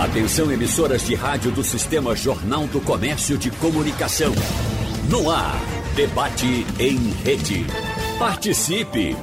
Atenção emissoras de rádio do Sistema Jornal do Comércio de Comunicação. No ar, debate em rede. Participe!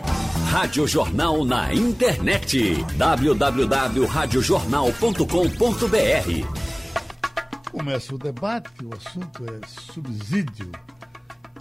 Rádio Jornal na internet. www.radiojornal.com.br Começa o debate, o assunto é subsídio.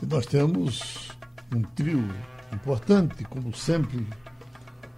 E nós temos um trio importante, como sempre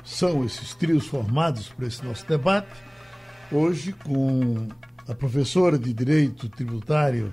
são esses trios formados para esse nosso debate. Hoje, com a professora de Direito Tributário,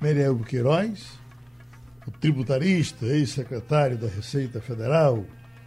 Meriel Queiroz, o tributarista, ex-secretário da Receita Federal,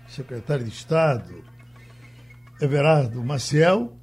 secretário de Estado, Everardo Maciel,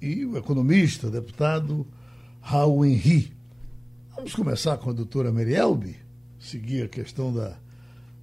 e o economista, deputado Raul Henri. Vamos começar com a doutora Merielbe, seguir a questão da,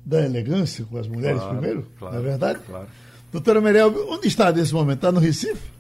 da elegância com as mulheres Claro, primeiro, claro, não é verdade? claro. Doutora Merielbe, onde está nesse momento? Está no Recife?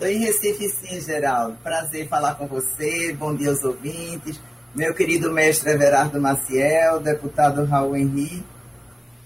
Estou em Recife, sim, Geraldo. Prazer falar com você. Bom dia aos ouvintes. Meu querido mestre Everardo Maciel, deputado Raul Henri.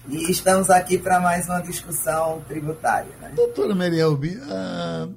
E estamos aqui para mais uma discussão tributária. Né? Doutora Merielbe, ah,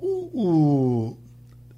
o, o-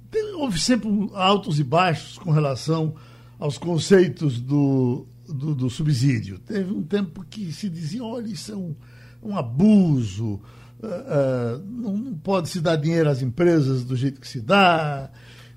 tem- houve sempre altos e baixos com relação aos conceitos do, do, do subsídio. Teve um tempo que se dizia, olha, isso é um, um abuso, ah, ah, não, pode se dar dinheiro às empresas do jeito que se dá.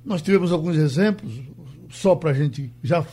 Nós tivemos alguns exemplos, só para a gente, já,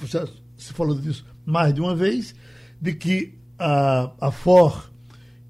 se falou disso mais de uma vez, de que a, a FOR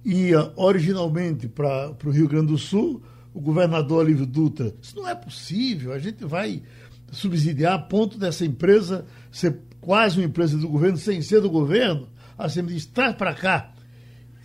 ia originalmente para o Rio Grande do Sul, o governador Olívio Dutra, isso não é possível, a gente vai subsidiar a ponto dessa empresa ser quase uma empresa do governo, sem ser do governo, a CEMI diz, traz para cá.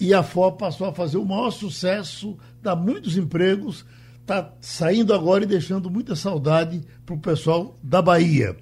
E a FOR passou a fazer o maior sucesso, dá muitos empregos, está saindo agora e deixando muita saudade para o pessoal da Bahia.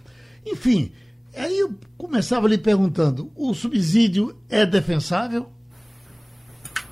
Enfim, aí eu começava lhe perguntando, o subsídio é defensável?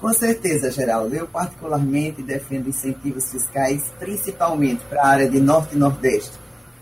Com certeza, Geraldo. Eu, particularmente, defendo incentivos fiscais, principalmente para a área de Norte e Nordeste,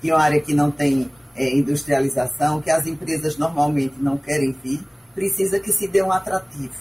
que é uma área que não tem eh, industrialização, que as empresas normalmente não querem vir, precisa que se dê um atrativo,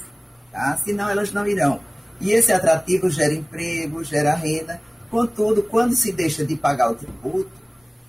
tá? senão elas não irão. E esse atrativo gera emprego, gera renda. Contudo, quando se deixa de pagar o tributo,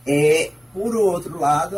é, por outro lado,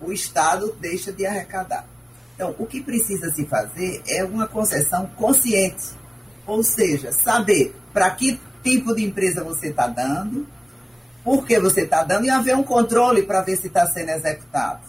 o Estado deixa de arrecadar. Então, o que precisa se fazer é uma concessão consciente, ou seja, saber para que tipo de empresa você está dando, por que você está dando e haver um controle para ver se está sendo executado.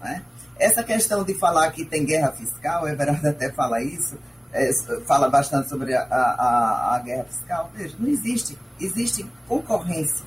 né? Essa questão de falar que tem guerra fiscal, o Everardo até fala isso, é, fala bastante sobre a, a- a- guerra fiscal. Veja, não existe, existe concorrência,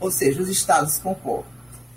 ou seja, os estados concorrem.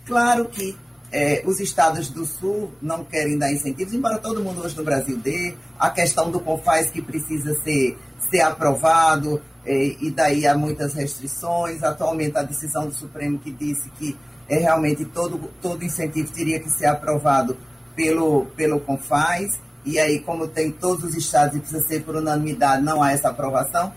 Claro que eh, os estados do sul não querem dar incentivos, embora todo mundo hoje no Brasil dê. A questão do CONFAS que precisa ser, ser aprovado, eh, e daí há muitas restrições. Atualmente, a decisão do Supremo que disse que é realmente todo, todo incentivo teria que ser aprovado pelo, pelo CONFAS. E aí, como tem todos os estados e precisa ser por unanimidade, não há essa aprovação.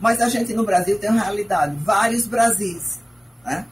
Mas a gente no Brasil tem uma realidade, vários Brasis. Né?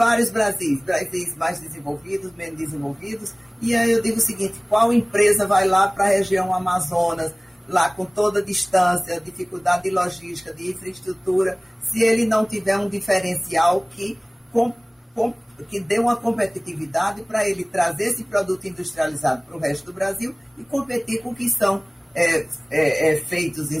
vários Brasis, Brasis mais desenvolvidos, menos desenvolvidos, e aí eu digo o seguinte, qual empresa vai lá para a região Amazonas, lá com toda a distância, dificuldade de logística, de infraestrutura, se ele não tiver um diferencial que, com, com, que dê uma competitividade para ele trazer esse produto industrializado para o resto do Brasil e competir com o que são é, é, é, feitos em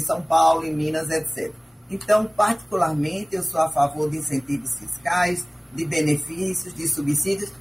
São Paulo, em Minas, etc. Então, particularmente, eu sou a favor de incentivos fiscais, de benefícios, de subsídios,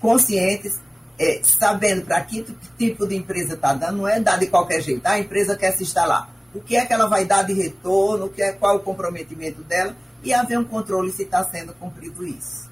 conscientes, é, sabendo para que tipo de empresa está dando, não é dar de qualquer jeito, a empresa quer se instalar. O que é que ela vai dar de retorno, o que é, qual o comprometimento dela, e haver um controle se está sendo cumprido isso.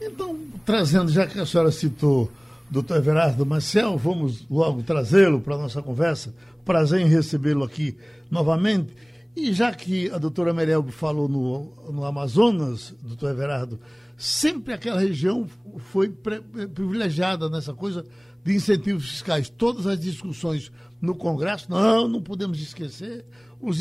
Então, trazendo, já que a senhora citou doutor Everardo Marcel, vamos logo trazê-lo para a nossa conversa. Prazer em recebê-lo aqui novamente. E já que a doutora Merelbe falou no, no Amazonas, doutor Everardo, sempre aquela região foi privilegiada nessa coisa de incentivos fiscais. Todas as discussões no Congresso, não, não podemos esquecer os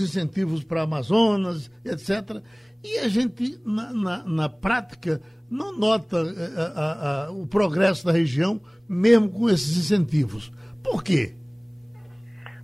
incentivos para Amazonas, etc. E a gente, na, na, na prática, não nota eh, a- a- a- o progresso da região, mesmo com esses incentivos. Por quê?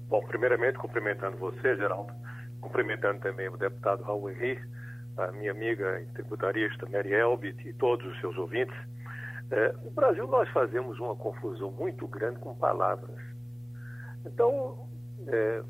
Bom, primeiramente, cumprimentando você, Geraldo, cumprimentando também o deputado Raul Henrique, a minha amiga tributarista Mary Elbit e todos os seus ouvintes, é, no Brasil nós fazemos uma confusão muito grande com palavras. Então, é,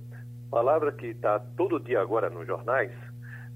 palavra que está todo dia agora nos jornais,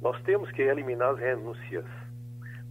nós temos que eliminar as renúncias.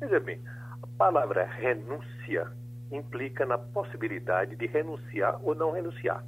Veja bem, a palavra renúncia implica na possibilidade de renunciar ou não renunciar.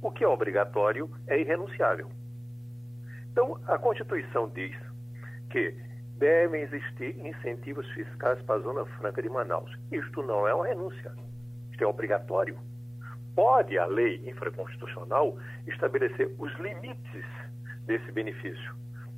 O que é obrigatório é irrenunciável. Então, a Constituição diz que devem existir incentivos fiscais para a Zona Franca de Manaus. Isto não é uma renúncia, isto é obrigatório. Pode a lei infraconstitucional estabelecer os limites desse benefício,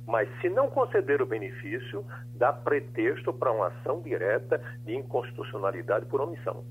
mas se não conceder o benefício, dá pretexto para uma ação direta de inconstitucionalidade por omissão.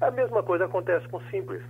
A mesma coisa acontece com o Simples.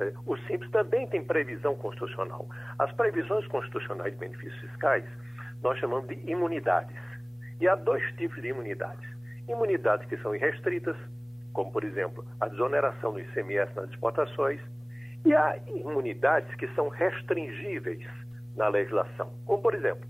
É, o Simples também tem previsão constitucional. As previsões constitucionais de benefícios fiscais nós chamamos de imunidades. E há dois tipos de imunidades. Imunidades que são irrestritas, como, por exemplo, a desoneração do ICMS nas exportações, e há imunidades que são restringíveis na legislação, como, por exemplo,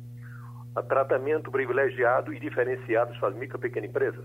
o tratamento privilegiado e diferenciado para micro e pequenas empresas,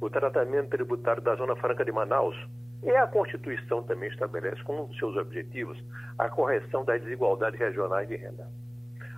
o tratamento tributário da Zona Franca de Manaus, e a Constituição também estabelece como um seus objetivos a correção das desigualdades regionais de renda.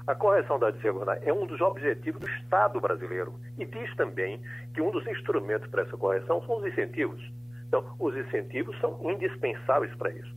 A correção da desigualdade é um dos objetivos do Estado brasileiro e diz também que um dos instrumentos para essa correção são os incentivos. Então, os incentivos são indispensáveis para isso.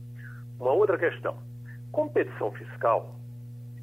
Uma outra questão: competição fiscal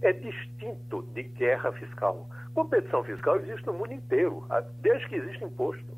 é distinto de guerra fiscal. Competição fiscal existe no mundo inteiro, desde que existe imposto.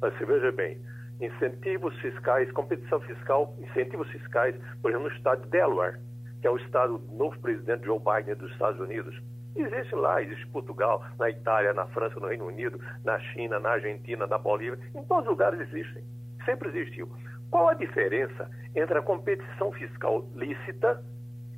Você veja bem, incentivos fiscais, competição fiscal, incentivos fiscais, por exemplo, no estado de Delaware, que é o estado do novo presidente Joe Biden dos Estados Unidos. Existe lá, existe Portugal, na Itália, na França, no Reino Unido, na China, na Argentina, na Bolívia, em todos os lugares existem. Sempre existiu. Qual a diferença entre a competição fiscal lícita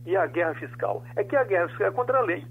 e a guerra fiscal? É que a guerra fiscal é contra a lei.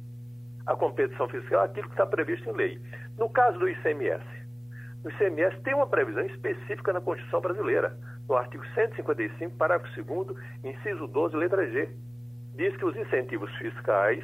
A competição fiscal é aquilo que está previsto em lei. No caso do ICMS, o ICMS tem uma previsão específica na Constituição brasileira, no artigo 155, parágrafo 2, inciso 12, letra G. Diz que os incentivos fiscais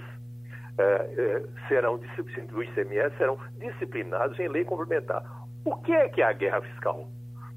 é, é, serão, do ICMS serão disciplinados em lei complementar. O que é que é a guerra fiscal?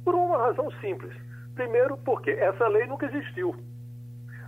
Por uma razão simples. Primeiro, porque essa lei nunca existiu.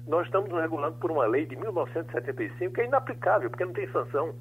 Nós estamos regulando por uma lei de 1975 que é inaplicável, porque não tem sanção.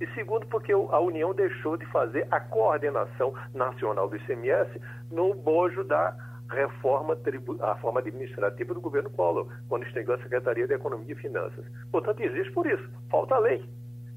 E segundo, porque a União deixou de fazer a coordenação nacional do ICMS no bojo da reforma a forma administrativa do governo Collor, quando extinguiu a Secretaria de Economia e Finanças. Portanto, existe por isso, falta lei.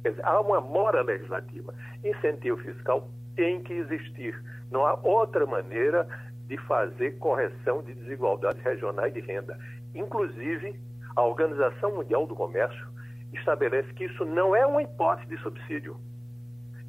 Quer dizer, há uma mora legislativa. Incentivo fiscal tem que existir. Não há outra maneira de fazer correção de desigualdades regionais de renda. Inclusive, a Organização Mundial do Comércio estabelece que isso não é uma hipótese de subsídio,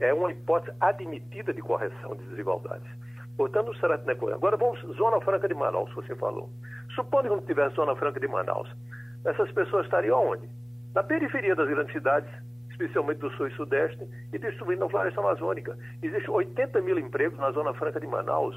é uma hipótese admitida de correção de desigualdades. Portanto, será que não é. Agora vamos, Zona Franca de Manaus, você falou. Supondo que não tivesse Zona Franca de Manaus, essas pessoas estariam onde? Na periferia das grandes cidades, especialmente do sul e sudeste, e destruindo a floresta amazônica. Existem 80 mil empregos na Zona Franca de Manaus.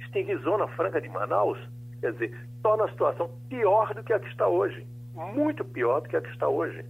Extinguir Zona Franca de Manaus, quer dizer, torna a situação pior do que a que está hoje. Muito pior do que a que está hoje.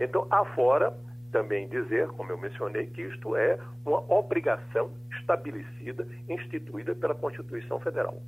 Então, afora, também dizer, como eu mencionei, que isto é uma obrigação estabelecida, instituída pela Constituição Federal.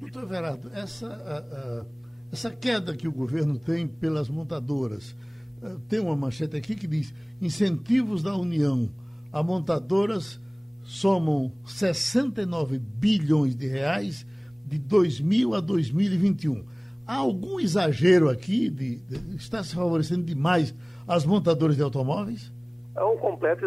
Doutor Verardo, essa, essa queda que o governo tem pelas montadoras, a, tem uma manchete aqui que diz: incentivos da União a montadoras somam 69 bilhões de reais de 2000 a 2021. Há algum exagero aqui? De, de, está se favorecendo demais as montadoras de automóveis? É um completo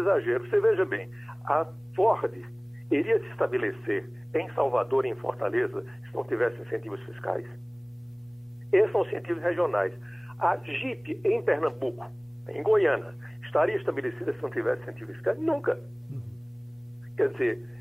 exagero. Você veja bem, a Ford iria se estabelecer em Salvador e em Fortaleza se não tivesse incentivos fiscais. Esses são incentivos regionais. A Jeep em Pernambuco, em Goiânia, estaria estabelecida se não tivesse incentivos fiscais? Nunca. Quer dizer,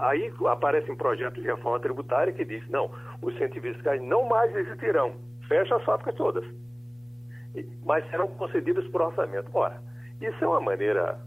aí aparece um projeto de reforma tributária que diz, não, os incentivos fiscais não mais existirão. Fecha as fábricas todas. Mas serão concedidas por orçamento. Ora, isso é uma maneira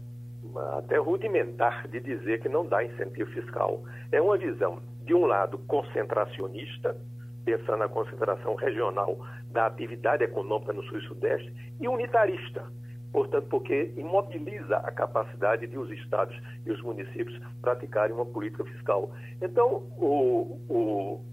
até rudimentar de dizer que não dá incentivo fiscal. É uma visão, de um lado, concentracionista, pensando na concentração regional da atividade econômica no Sul e Sudeste, e unitarista, portanto, porque imobiliza a capacidade de os estados e os municípios praticarem uma política fiscal. Então, o, o,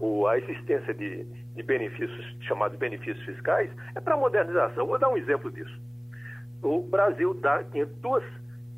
o, a existência de, de benefícios, chamados benefícios fiscais, é para modernização. Vou dar um exemplo disso. O Brasil dá, tinha duas,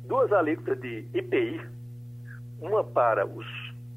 duas alíquotas de IPI, uma para os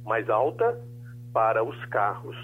mais alta, para os carros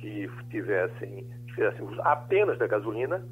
que tivessem, que fizessem uso apenas da gasolina,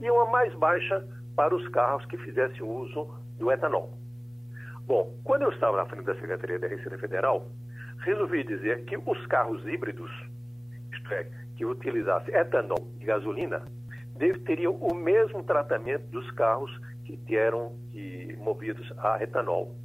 e uma mais baixa para os carros que fizessem uso do etanol. Bom, quando eu estava na frente da Secretaria da Receita Federal, resolvi dizer que os carros híbridos, isto é, que utilizassem etanol e gasolina, teriam o mesmo tratamento dos carros que eram que, movidos a etanol.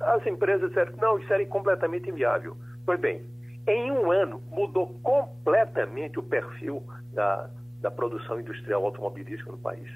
As empresas disseram que não, isso era completamente inviável. Pois bem, em um ano mudou completamente o perfil da, da produção industrial automobilística no país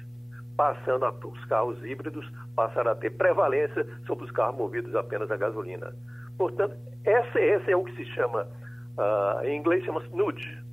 passando a, os carros híbridos passaram a ter prevalência sobre os carros movidos apenas a gasolina. Portanto, esse, esse é o que se chama, uh, em inglês chama-se nudge,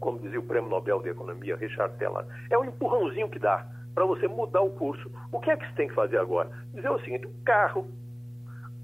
como dizia o prêmio Nobel de Economia, Richard Teller. É um empurrãozinho que dá para você mudar o curso. O que é que você tem que fazer agora? Dizer o seguinte, o carro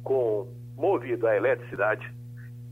com movido a eletricidade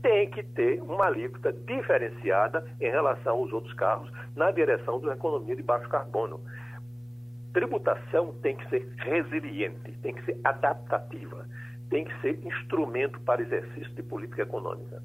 tem que ter uma alíquota diferenciada em relação aos outros carros na direção da economia de baixo carbono tributação tem que ser resiliente, tem que ser adaptativa, tem que ser instrumento para exercício de política econômica.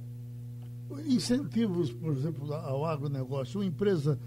Incentivos, por exemplo, ao agronegócio. Uma empresa,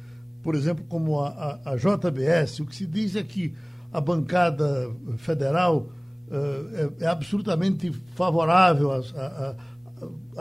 por exemplo, como a, a, a JBS, o que se diz é que a bancada federal uh, é, é, absolutamente favorável a, a,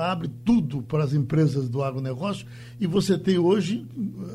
a, abre tudo para as empresas do agronegócio e você tem hoje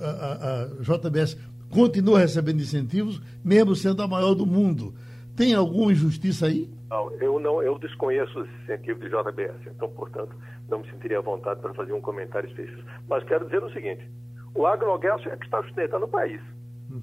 a, a, JBS continua recebendo incentivos, mesmo sendo a maior do mundo. Tem alguma injustiça aí? Não, eu não, eu desconheço os incentivos de JBS, então, portanto, não me sentiria à vontade para fazer um comentário específico. Mas quero dizer o seguinte: o agronegócio é que está sustentando o país. Uhum.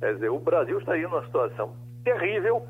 Quer dizer, o Brasil estaria numa situação terrível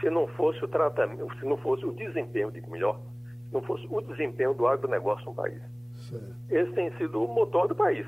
se não fosse o tratamento, se não fosse o desempenho, digo melhor, se não fosse o desempenho do agronegócio no país. Certo. Esse tem sido o motor do país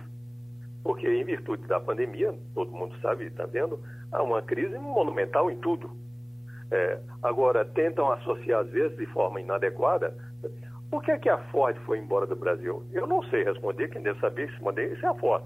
porque em virtude da pandemia, todo mundo sabe, está vendo, há uma crise monumental em tudo. É, agora, tentam associar, às vezes, de forma inadequada. Por que, é que a Ford foi embora do Brasil? Eu não sei responder, quem deve saber responder isso é a Ford.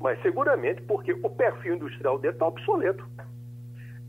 Mas seguramente porque o perfil industrial dele está obsoleto.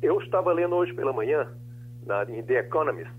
Eu estava lendo hoje pela manhã, na, em The Economist,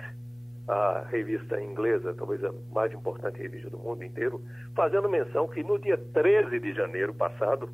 a revista inglesa, talvez a mais importante revista do mundo inteiro, fazendo menção que no dia 13 de janeiro passado,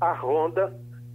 a Honda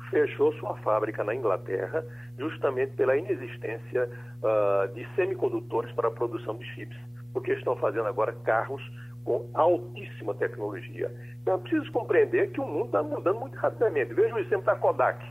fechou sua fábrica na Inglaterra justamente pela inexistência uh, de semicondutores para a produção de chips, porque estão fazendo agora carros com altíssima tecnologia. Então é preciso compreender que o mundo está mudando muito rapidamente. Veja o exemplo da Kodak.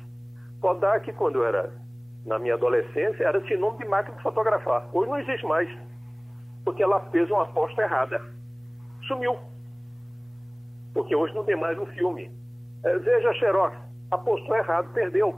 Kodak, quando era na minha adolescência, era sinônimo de máquina de fotografar. Hoje não existe mais, porque ela fez uma aposta errada. Sumiu. Porque hoje não tem mais um filme. É, veja Xerox, apostou errado, perdeu.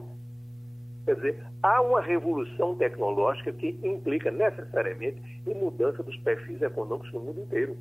Quer dizer, há uma revolução tecnológica que implica necessariamente em mudança dos perfis econômicos no mundo inteiro.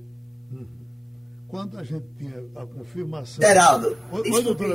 Uhum. Quando a gente tinha a confirmação. Geraldo, oi, oi doutora.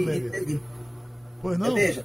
Pois não? Veja,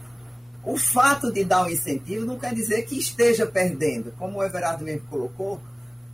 o fato de dar um incentivo não quer dizer que esteja perdendo, como o Everardo mesmo colocou,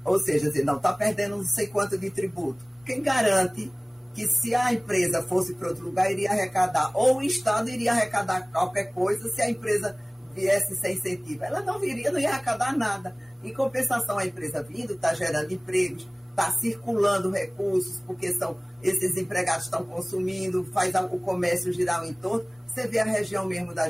ou seja, não, está perdendo não sei quanto de tributo. Quem garante que se a empresa fosse para outro lugar, iria arrecadar, ou o Estado iria arrecadar qualquer coisa se a empresa viesse sem incentivo? Ela não viria, não ia arrecadar nada. Em compensação, a empresa vindo está gerando empregos, está circulando recursos, porque são esses empregados estão consumindo, faz o comércio girar o entorno. Você vê a região mesmo da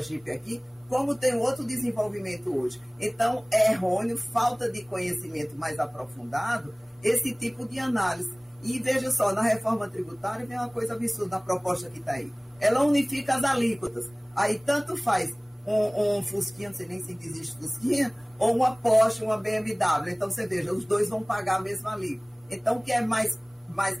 Jeep aqui, como tem outro desenvolvimento hoje. Então, é errôneo, falta de conhecimento mais aprofundado, esse tipo de análise. E veja só, na reforma tributária vem uma coisa absurda na proposta que está aí. Ela unifica as alíquotas. Aí tanto faz um, um Fusquinha, não sei nem se existe Fusquinha, ou uma Porsche, uma BMW. Então você veja, os dois vão pagar a mesma alíquota. Então o que é mais, mais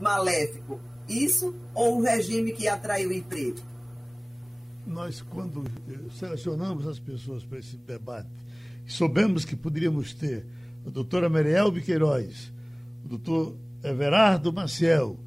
maléfico? Isso ou o regime que atraiu emprego? nós, quando eh, selecionamos as pessoas para esse debate, soubemos que poderíamos ter a doutora Marielbe Queiroz, o doutor Everardo Maciel,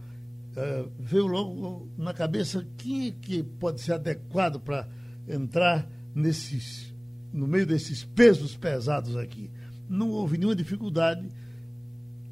uh, veio logo na cabeça quem é que pode ser adequado para entrar nesses, no meio desses pesos pesados aqui. Não houve nenhuma dificuldade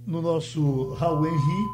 no nosso Raul Henri,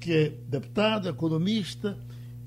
que é deputado, economista,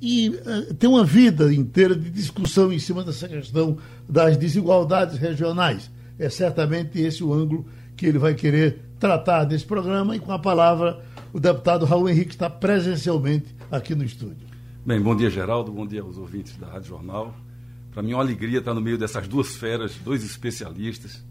e uh, tem uma vida inteira de discussão em cima dessa questão das desigualdades regionais. É certamente esse o ângulo que ele vai querer tratar nesse programa e com a palavra o deputado Raul Henrique está presencialmente aqui no estúdio. Bem, bom dia, Geraldo, bom dia aos ouvintes da Rádio Jornal. Para mim é uma alegria estar no meio dessas duas feras, dois especialistas,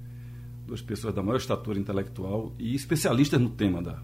duas pessoas da maior estatura intelectual e especialistas no tema da,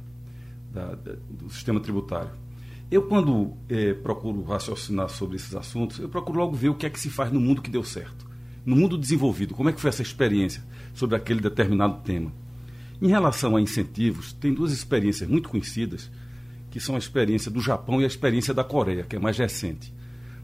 da, da, do sistema tributário. Eu, quando é, procuro raciocinar sobre esses assuntos, eu procuro logo ver o que é que se faz no mundo que deu certo. No mundo desenvolvido, como é que foi essa experiência sobre aquele determinado tema. Em relação a incentivos, tem duas experiências muito conhecidas, que são a experiência do Japão e a experiência da Coreia, que é mais recente.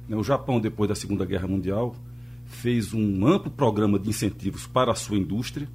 Né, o Japão, depois da Segunda Guerra Mundial, fez um amplo programa de incentivos para a sua indústria,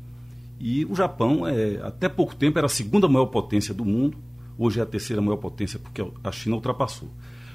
e o Japão, é, até pouco tempo, era a segunda maior potência do mundo, hoje é a terceira maior potência porque a China ultrapassou.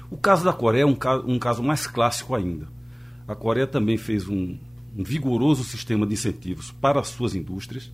O caso da Coreia é um caso, um caso mais clássico ainda. A Coreia também fez um, um vigoroso sistema de incentivos para as suas indústrias.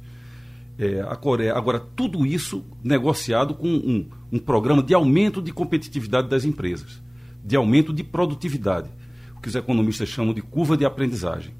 É, a Coreia, agora, tudo isso negociado com um, um programa de aumento de competitividade das empresas, de aumento de produtividade, o que os economistas chamam de curva de aprendizagem.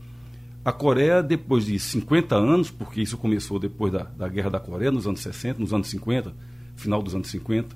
A Coreia, depois de 50 anos, porque isso começou depois da, da Guerra da Coreia, nos anos 60, nos anos 50, final dos anos 50.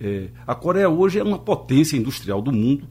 É, a Coreia hoje é uma potência industrial do mundo.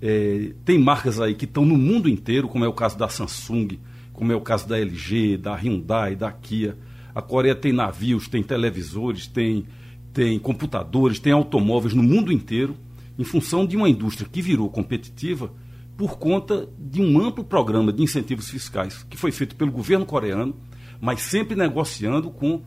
É, tem marcas aí que estão no mundo inteiro, como é o caso da Samsung, como é o caso da LG, da Hyundai, da Kia. A Coreia tem navios, tem televisores, tem, tem computadores, tem automóveis no mundo inteiro, em função de uma indústria que virou competitiva por conta de um amplo programa de incentivos fiscais que foi feito pelo governo coreano, mas sempre negociando com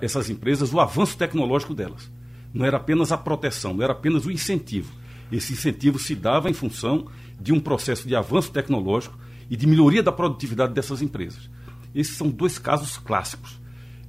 essas empresas o avanço tecnológico delas. Não era apenas a proteção, não era apenas o incentivo. Esse incentivo se dava em função de um processo de avanço tecnológico e de melhoria da produtividade dessas empresas. Esses são dois casos clássicos,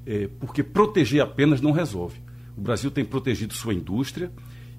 é, porque proteger apenas não resolve. O Brasil tem protegido sua indústria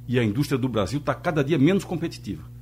e a indústria do Brasil está cada dia menos competitiva.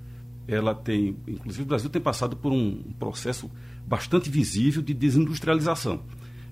Ela tem, inclusive, o Brasil tem passado por um processo bastante visível de desindustrialização.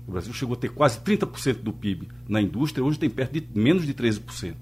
O Brasil chegou a ter quase 30% do PIB na indústria, hoje tem perto de menos de 13%.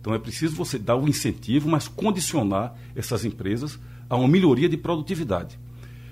Então é preciso você dar o incentivo, mas condicionar essas empresas a uma melhoria de produtividade.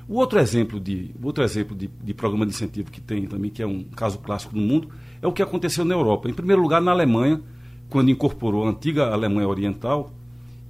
O outro exemplo de, outro exemplo de, de programa de incentivo que tem também, que é um caso clássico no mundo, é o que aconteceu na Europa. Em primeiro lugar, na Alemanha, quando incorporou a antiga Alemanha Oriental,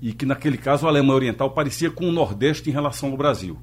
e que naquele caso a Alemanha Oriental parecia com o Nordeste em relação ao Brasil.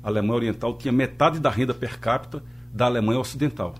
A Alemanha Oriental tinha metade da renda per capita da Alemanha Ocidental.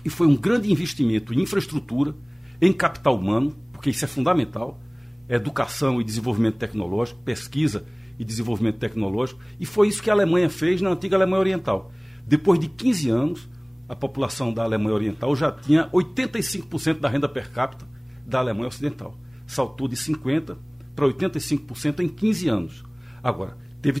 E foi um grande investimento em infraestrutura, em capital humano, porque isso é fundamental, educação e desenvolvimento tecnológico, pesquisa e desenvolvimento tecnológico, e foi isso que a Alemanha fez na antiga Alemanha Oriental. Depois de 15 anos, a população da Alemanha Oriental já tinha 85% da renda per capita da Alemanha Ocidental. Saltou de 50% para 85% em 15 anos. Agora, teve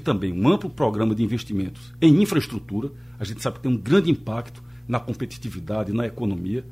também um amplo programa de investimentos em infraestrutura, a gente sabe que tem um grande impacto na competitividade, na economia.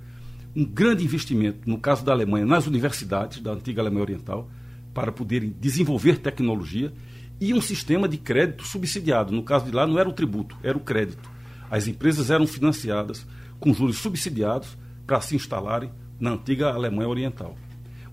Um grande investimento, no caso da Alemanha, nas universidades da antiga Alemanha Oriental, para poderem desenvolver tecnologia e um sistema de crédito subsidiado. No caso de lá, não era o tributo, era o crédito. As empresas eram financiadas com juros subsidiados para se instalarem na antiga Alemanha Oriental.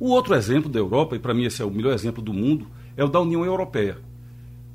O outro exemplo da Europa, e para mim esse é o melhor exemplo do mundo, é o da União Europeia,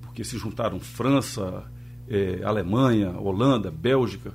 porque se juntaram França, eh, Alemanha, Holanda, Bélgica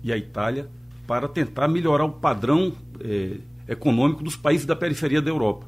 e a Itália para tentar melhorar o padrão eh, econômico dos países da periferia da Europa.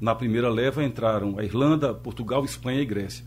Na primeira leva entraram a Irlanda, Portugal, Espanha e Grécia.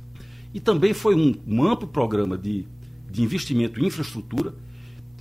E também foi um, um amplo programa de, de investimento em infraestrutura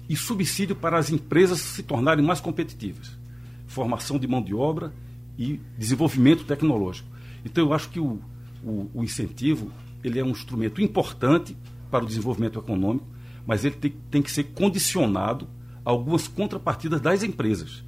e subsídio para as empresas se tornarem mais competitivas. Formação de mão de obra e desenvolvimento tecnológico. Então eu acho que o, o, o incentivo ele é um instrumento importante para o desenvolvimento econômico, mas ele tem, tem que ser condicionado a algumas contrapartidas das empresas.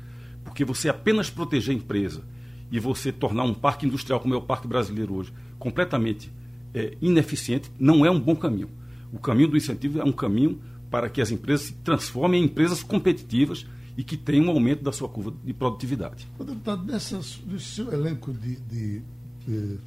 Porque você apenas proteger a empresa e você tornar um parque industrial, como é o parque brasileiro hoje, completamente é, ineficiente, não é um bom caminho. O caminho do incentivo é um caminho para que as empresas se transformem em empresas competitivas e que tenham um aumento da sua curva de produtividade. Deputado, nesse seu elenco de, de, de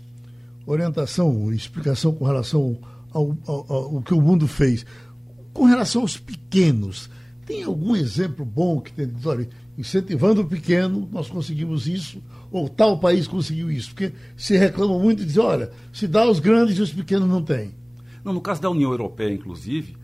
orientação e explicação com relação ao, ao, ao, ao, que o mundo fez. Com relação aos pequenos, tem algum exemplo bom que tem olha, incentivando o pequeno, nós conseguimos isso, ou tal país conseguiu isso? Porque se reclama muito e diz, olha, se dá aos grandes e os pequenos não têm. Não, no caso da União Europeia, inclusive,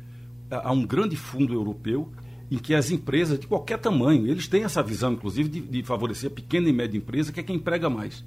há um grande fundo europeu em que as empresas de qualquer tamanho, eles têm essa visão, inclusive, de, de favorecer a pequena e média empresa, que é quem emprega mais.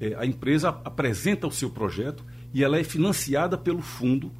É, a empresa apresenta o seu projeto e ela é financiada pelo fundo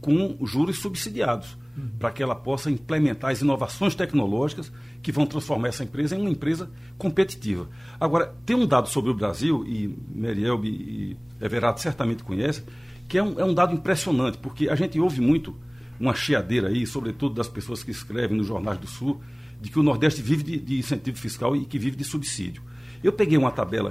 com juros subsidiados, uhum. para que ela possa implementar as inovações tecnológicas que vão transformar essa empresa em uma empresa competitiva. Agora, tem um dado sobre o Brasil, e Meriel e Everardo certamente conhecem, que é um, é um dado impressionante, porque a gente ouve muito uma chiadeira aí, sobretudo das pessoas que escrevem nos jornais do Sul, de que o Nordeste vive de, de incentivo fiscal e que vive de subsídio. Eu peguei uma tabela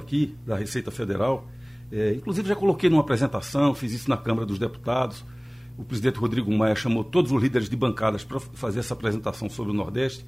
aqui da Receita Federal, é, inclusive já coloquei numa apresentação, fiz isso na Câmara dos Deputados. O presidente Rodrigo Maia chamou todos os líderes de bancadas para fazer essa apresentação sobre o Nordeste.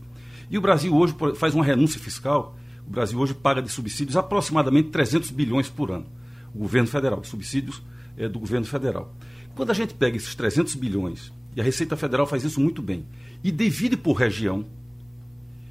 E o Brasil hoje faz uma renúncia fiscal. O Brasil hoje paga de subsídios aproximadamente 300 bilhões por ano. O governo federal, de subsídios é, do governo federal. Quando a gente pega esses 300 bilhões e a Receita Federal faz isso muito bem. E divide por região,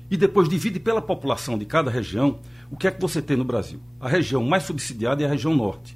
e depois divide pela população de cada região, o que é que você tem no Brasil? A região mais subsidiada é a região norte.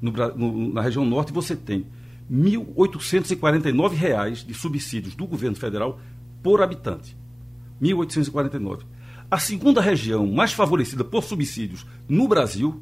No, no, na região norte você tem R$ 1.849 de subsídios do governo federal por habitante. 1.849. A segunda região mais favorecida por subsídios no Brasil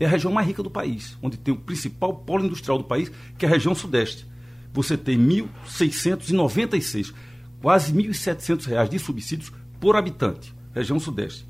é a região mais rica do país, onde tem o principal polo industrial do país, que é a região sudeste você tem 1.696, quase R$ 1.700 de subsídios por habitante, região sudeste.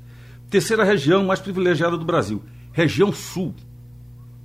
Terceira região mais privilegiada do Brasil, região sul,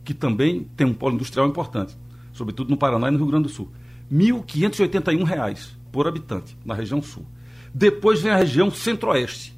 que também tem um polo industrial importante, sobretudo no Paraná e no Rio Grande do Sul. R$ 1.581 por habitante na região sul. Depois vem a região centro-oeste,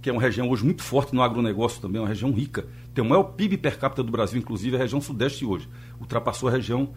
que é uma região hoje muito forte no agronegócio também, uma região rica. Tem o maior PIB per capita do Brasil, inclusive a região sudeste hoje. Ultrapassou a região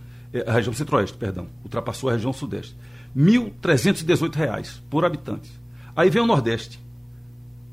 a região centro-oeste, perdão, ultrapassou a região sudeste. R$ 1.318 por habitante. Aí vem o Nordeste,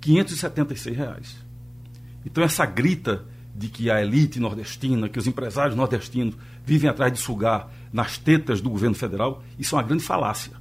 576 reais. Então essa grita de que a elite nordestina, que os empresários nordestinos vivem atrás de sugar nas tetas do governo federal, isso é uma grande falácia.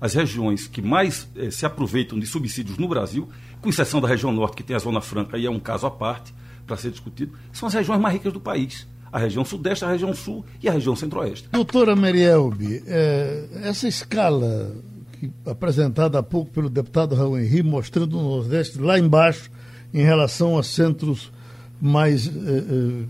As regiões que mais eh, se aproveitam de subsídios no Brasil, com exceção da região norte, que tem a Zona Franca, e é um caso à parte para ser discutido, são as regiões mais ricas do país a região sudeste, a região sul e a região centro-oeste. Doutora Merielbi, é, essa escala que, apresentada há pouco pelo deputado Raul Henri, mostrando o Nordeste lá embaixo em relação a centros mais, é, é,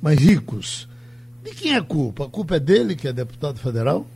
mais ricos, de quem é a culpa? A culpa é dele, que é deputado federal?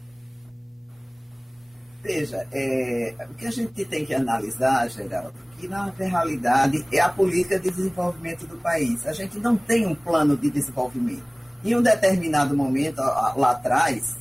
Veja, é, o que a gente tem que analisar, Geraldo, que na realidade é a política de desenvolvimento do país. A gente não tem um plano de desenvolvimento. Em um determinado momento, lá atrás,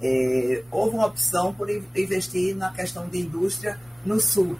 é, houve uma opção por investir na questão de indústria no sul.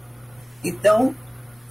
Então,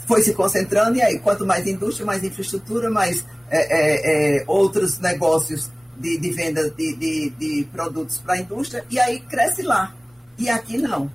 foi se concentrando, e aí, quanto mais indústria, mais infraestrutura, mais é, é, é outros negócios de, de venda de, de, de produtos para a indústria, e aí cresce lá. E aqui não.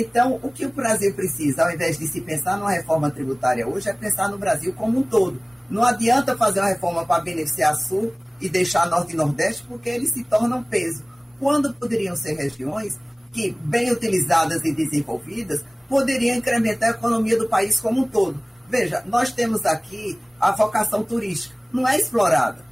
Então, o que o Brasil precisa, ao invés de se pensar numa reforma tributária hoje, é pensar no Brasil como um todo. Não adianta fazer uma reforma para beneficiar Sul e deixar Norte e Nordeste, porque eles se tornam peso. Quando poderiam ser regiões que, bem utilizadas e desenvolvidas, poderiam incrementar a economia do país como um todo. Veja, nós temos aqui a vocação turística, não é explorada.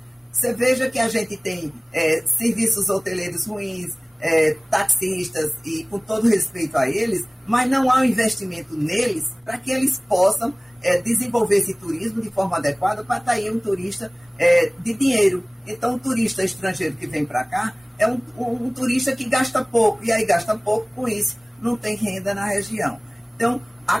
Você veja que a gente tem é, serviços hoteleiros ruins, é, taxistas e com todo respeito a eles, mas não há um investimento neles para que eles possam é, desenvolver esse turismo de forma adequada para atrair um turista é, de dinheiro. Então, o turista estrangeiro que vem para cá é um, um, um, turista que gasta pouco, e aí gasta pouco com isso, não tem renda na região. Então, a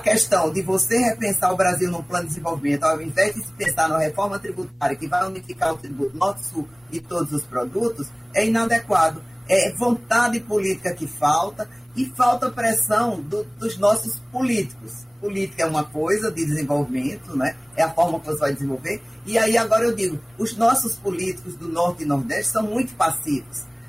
questão de você repensar o Brasil num plano de desenvolvimento, ao invés de se pensar numa reforma tributária que vai unificar o tributo norte-sul e todos os produtos, é inadequado é vontade política que falta e falta pressão do, dos nossos políticos. Política é uma coisa de desenvolvimento, né? é a forma que você vai desenvolver. E aí agora eu digo, os nossos políticos do Norte e Nordeste são muito passivos.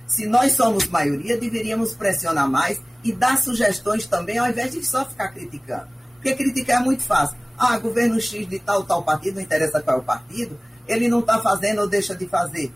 Se nós somos maioria, deveríamos pressionar mais e dar sugestões também, ao invés de só ficar criticando. Porque criticar é muito fácil. Ah, governo X de tal, tal partido, não interessa qual é o partido, ele não está fazendo ou deixa de fazer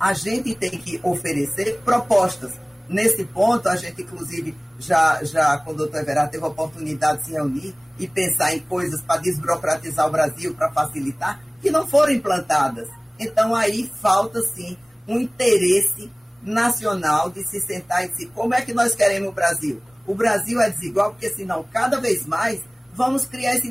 a gente tem que oferecer propostas. nesse ponto, a gente, inclusive, já, já com o doutor Everardo teve a oportunidade de se reunir e pensar em coisas para desburocratizar o Brasil, para facilitar, que não foram implantadas. Então, aí falta, sim, um interesse nacional de se sentar e dizer como é que nós queremos o Brasil. O Brasil é desigual porque, senão, cada vez mais vamos criar esse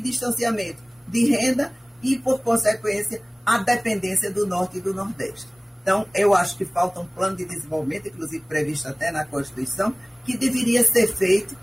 distanciamento de renda e, por consequência, a dependência do Norte e do Nordeste. Então, eu acho que falta um plano de desenvolvimento, inclusive previsto até na Constituição, que deveria ser feito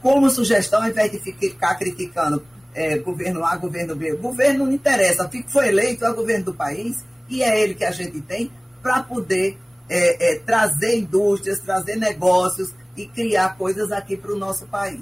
como sugestão, ao invés de ficar criticando é, governo A, governo B. O governo não interessa, foi eleito, é o governo do país e é ele que a gente tem para poder é, é, trazer indústrias, trazer negócios e criar coisas aqui para o nosso país.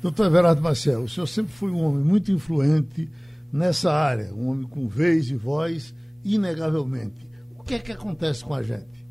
Doutor Everardo Marcel, o senhor sempre foi um homem muito influente nessa área, um homem com vez e voz, inegavelmente. Que é que acontece com a gente?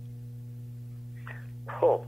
Bom,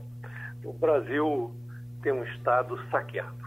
o Brasil tem um Estado saqueado.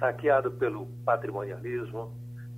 Saqueado pelo patrimonialismo,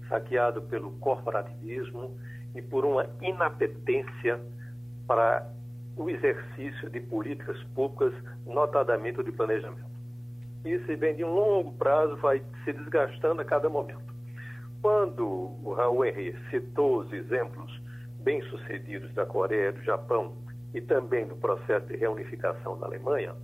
saqueado pelo corporativismo e por uma inapetência para o exercício de políticas públicas, notadamente de planejamento. Isso vem de um longo prazo, vai se desgastando a cada momento. Quando o Raul Henry citou os exemplos bem-sucedidos da Coreia, do Japão e também do processo de reunificação da Alemanha,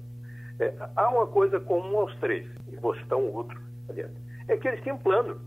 é, há uma coisa comum aos três, e vou citar um outro, aliás, é que eles tinham um plano.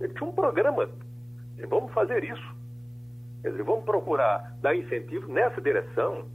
Eles tinham um programa. Vamos fazer isso. Dizer, vamos procurar dar incentivo nessa direção.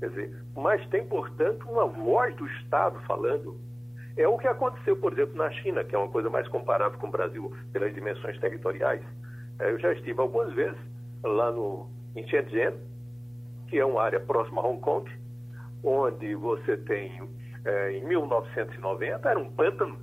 Quer dizer, mas tem, portanto, uma voz do Estado falando. É o que aconteceu, por exemplo, na China, que é uma coisa mais comparável com o Brasil pelas dimensões territoriais. É, eu já estive algumas vezes lá no, em Shenzhen, que é uma área próxima a Hong Kong, onde você tem, é, em 1990, era um pântano.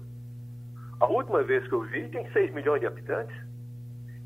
A última vez que eu vi, tem 6 milhões de habitantes.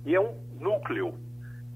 E é um núcleo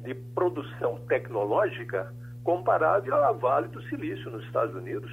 de produção tecnológica comparável à Vale do Silício nos Estados Unidos.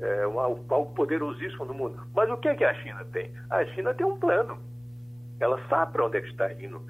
É um, algo poderosíssimo no mundo. Mas o que, é que a China tem? A China tem um plano. Ela sabe para onde é que está indo,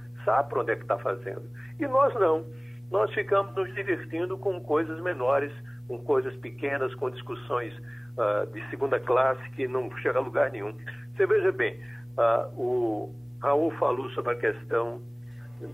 para onde é que está fazendo. E nós não. Nós ficamos nos divertindo com coisas menores, com coisas pequenas, com discussões uh, de segunda classe que não chega a lugar nenhum. Você veja bem, uh, o Raul falou sobre a questão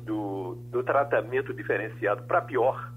do, do tratamento diferenciado para pior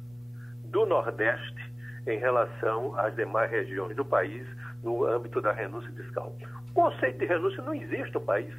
do Nordeste em relação às demais regiões do país no âmbito da renúncia fiscal. O conceito de renúncia não existe no país.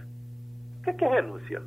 O que é, que é renúncia?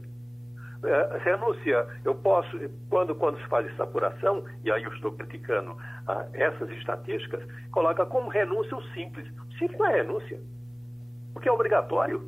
É, renúncia, eu posso, quando, quando se faz essa apuração, e aí eu estou criticando ah, essas estatísticas, coloca como renúncia o simples. O simples não é renúncia, porque é obrigatório.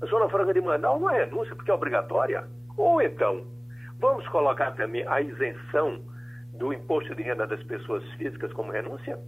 A Zona Franca de Manaus não é renúncia, porque é obrigatória. Ou então, vamos colocar também a isenção do imposto de renda das pessoas físicas como renúncia?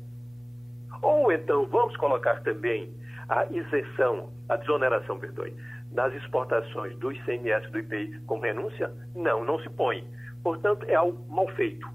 Ou então, vamos colocar também a isenção, a desoneração, perdoe, das exportações do ICMS do IPI como renúncia? Não, não se põe. Portanto, é algo mal feito,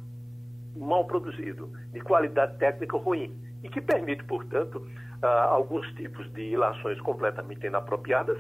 mal produzido, de qualidade técnica ruim e que permite, portanto, ah, alguns tipos de ilações completamente inapropriadas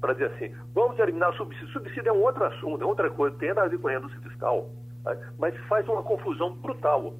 para dizer assim, vamos eliminar subsídio. Subsídio é um outro assunto, é outra coisa, tem a ver com renúncia fiscal, tá? mas faz uma confusão brutal.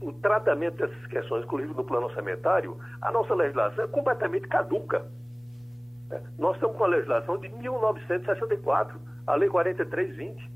O tratamento dessas questões, inclusive no plano orçamentário, a nossa legislação é completamente caduca. Nós estamos com a legislação de 1964, a Lei 4320.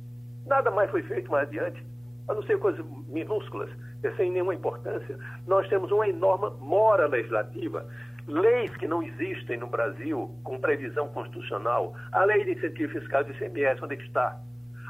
Nada mais foi feito mais adiante, a não ser coisas minúsculas, sem nenhuma importância. Nós temos uma enorme mora legislativa leis que não existem no Brasil com previsão constitucional. A lei de incentivo fiscal do ICMS, onde é que está?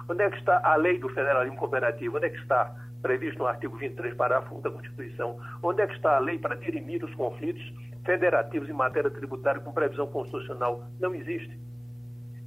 Onde é que está a lei do federalismo cooperativo? Onde é que está? Previsto no artigo 23, parágrafo 1 da Constituição. Onde é que está a lei para dirimir os conflitos federativos em matéria tributária com previsão constitucional? Não existe.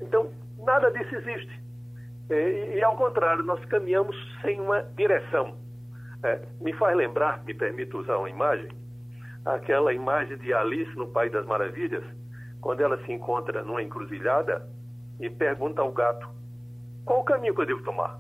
Então, nada disso existe. E, e ao contrário, nós caminhamos sem uma direção. É, me faz lembrar, me permito usar uma imagem, aquela imagem de Alice no País das Maravilhas, quando ela se encontra numa encruzilhada e pergunta ao gato: qual o caminho que eu devo tomar?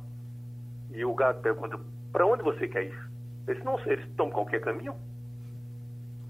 E o gato pergunta: para onde você quer ir? Eles não sei, eles tomam qualquer caminho.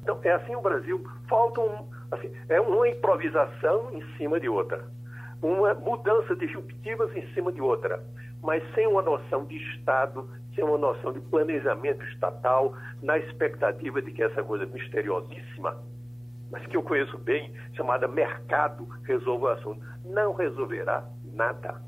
Então, é assim o Brasil. Falta assim, é uma improvisação em cima de outra. Uma mudança disruptivas em cima de outra. Mas sem uma noção de Estado, sem uma noção de planejamento estatal, na expectativa de que essa coisa misteriosíssima, mas que eu conheço bem, chamada mercado, resolva o assunto. Não resolverá nada.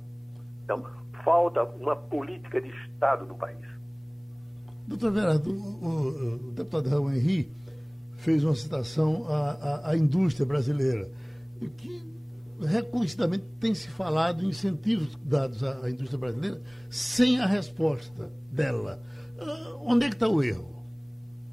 Então, falta uma política de Estado no país. Doutor Verardo, o, o, deputado Raul Henri fez uma citação à, à, à indústria brasileira, que reconhecidamente tem se falado em incentivos dados à, à indústria brasileira sem a resposta dela. Uh, onde é que está o erro?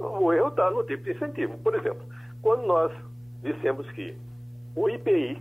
O erro está no tipo de incentivo. Por exemplo, quando nós dissemos que o IPI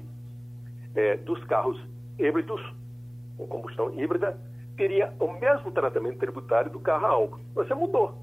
é, dos carros híbridos, com combustão híbrida, teria o mesmo tratamento tributário do carro a álcool. Você mudou.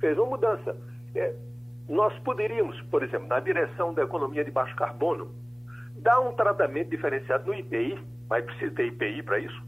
Fez uma mudança. É, nós poderíamos, por exemplo, na direção da economia de baixo carbono, dar um tratamento diferenciado no IPI, mas precisa ter IPI para isso,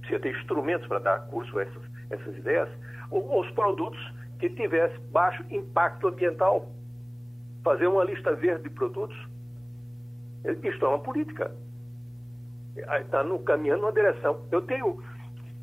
precisa ter instrumentos para dar curso a essas, essas ideias, ou os produtos que tivessem baixo impacto ambiental. Fazer uma lista verde de produtos. Isto é uma política. Está caminhando numa direção. Eu tenho,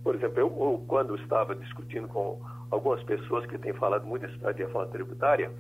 por exemplo, eu, quando estava discutindo com algumas pessoas que têm falado muito dessa de reforma tributária,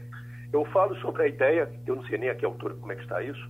eu falo sobre a ideia, eu não sei nem a que altura como é que está isso,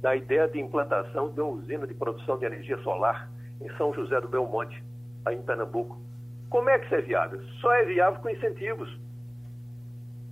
da ideia de implantação de uma usina de produção de energia solar em São José do Belmonte, aí em Pernambuco. Como é que isso é viável? Só é viável com incentivos.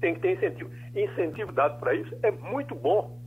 Tem que ter incentivo. Incentivo dado para isso é muito bom.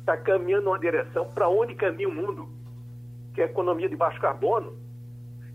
Está caminhando numa direção para onde caminha o mundo, que é a economia de baixo carbono.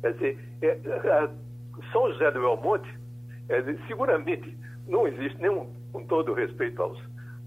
Quer dizer, é, é, São José do Belmonte, é, seguramente não existe nenhum, com todo respeito aos,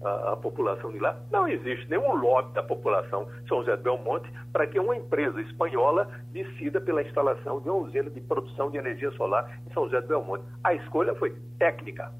a, população de lá, não existe nenhum lobby da população São José do Belmonte para que uma empresa espanhola decida pela instalação de uma usina de produção de energia solar em São José do Belmonte. A escolha foi técnica.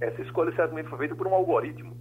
Essa escolha certamente foi feita por um algoritmo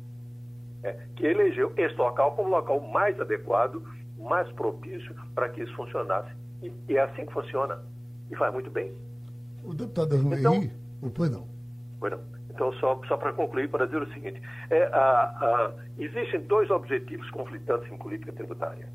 é, que elegeu este local como o local mais adequado, mais propício para que isso funcionasse. E, e, é assim que funciona. E faz muito bem. O deputado Arrumaí, então, pois não. Pois não. Então, só, só para concluir, para dizer o seguinte: é, a, a, existem dois objetivos conflitantes em política tributária: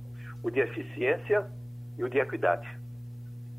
o de eficiência e o de equidade.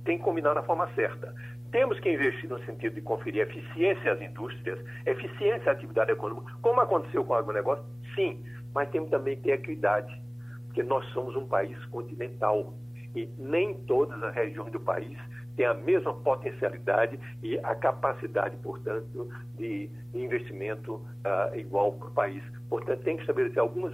Tem que combinar na forma certa. Temos que investir no sentido de conferir eficiência às indústrias, eficiência à atividade econômica, como aconteceu com o agronegócio, sim, mas temos também que ter equidade, porque nós somos um país continental e nem todas as regiões do país tem a mesma potencialidade e a capacidade, portanto, de, investimento uh, igual para o país. Portanto, tem que estabelecer alguns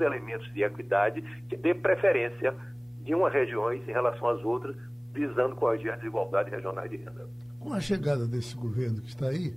elementos de equidade que dê preferência de umas regiões em relação às outras, visando corrigir as desigualdades regionais de renda. Com a chegada desse governo que está aí,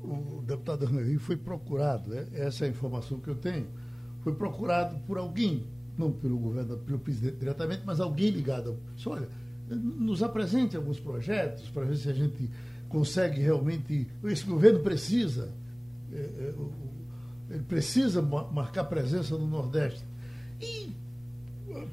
o deputado Henrique foi procurado, né? essa é a informação que eu tenho, foi procurado por alguém, não pelo governo, pelo presidente diretamente, mas alguém ligado. Disse, olha, nos apresente alguns projetos para ver se a gente consegue realmente. Esse governo precisa, é, é, ele precisa marcar presença no Nordeste. E,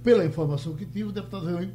pela informação que tive, o deputado Reui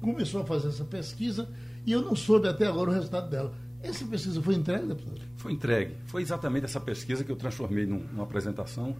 começou a fazer essa pesquisa e eu não soube até agora o resultado dela. Essa pesquisa foi entregue, deputado? Foi entregue. Foi exatamente essa pesquisa que eu transformei num, numa apresentação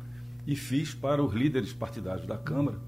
e fiz para os líderes partidários da Câmara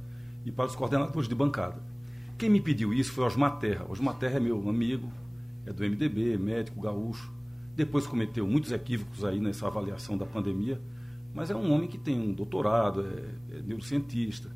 e para os coordenadores de bancada. Quem me pediu isso foi Osmar Terra. Osmar Terra é meu amigo, é do MDB, médico, gaúcho. Depois cometeu muitos equívocos aí nessa avaliação da pandemia, mas é um homem que tem um doutorado, é, é neurocientista.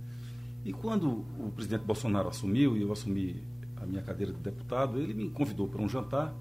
E quando o presidente Bolsonaro assumiu e eu assumi a minha cadeira de deputado, ele me convidou para um jantar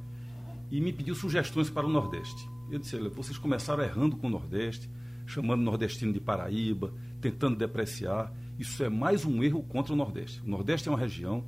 e me pediu sugestões para o Nordeste. Eu disse: Olha, vocês começaram errando com o Nordeste, chamando o nordestino de Paraíba, tentando depreciar. Isso é mais um erro contra o Nordeste. O Nordeste é uma região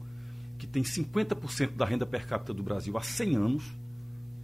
que tem 50% da renda per capita do Brasil há 100 anos,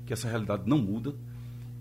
que essa realidade não muda,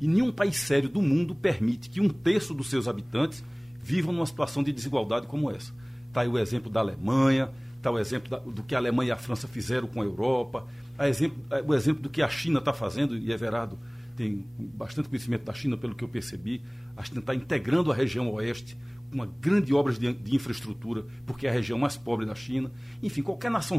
e nenhum país sério do mundo permite que um terço dos seus habitantes vivam numa situação de desigualdade como essa. Está aí o exemplo da Alemanha, está o exemplo da, do que a Alemanha e a França fizeram com a Europa, a exemplo, o exemplo do que a China está fazendo, e Everardo tem bastante conhecimento da China, pelo que eu percebi. A China está integrando a região oeste uma grande obra de, de infraestrutura, porque é a região mais pobre da China. Enfim, qualquer nação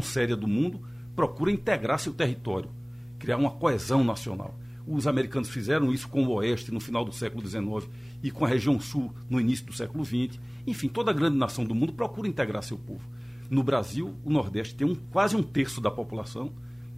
séria do mundo procura integrar seu território, criar uma coesão nacional. Os americanos fizeram isso com o Oeste no final do século XIX e com a região Sul no início do século XX. Enfim, toda grande nação do mundo procura integrar seu povo. No Brasil, o Nordeste tem um, quase um terço da população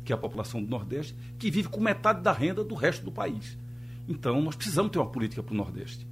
que é a população do Nordeste, que vive com metade da renda do resto do país. Então, nós precisamos ter uma política para o Nordeste.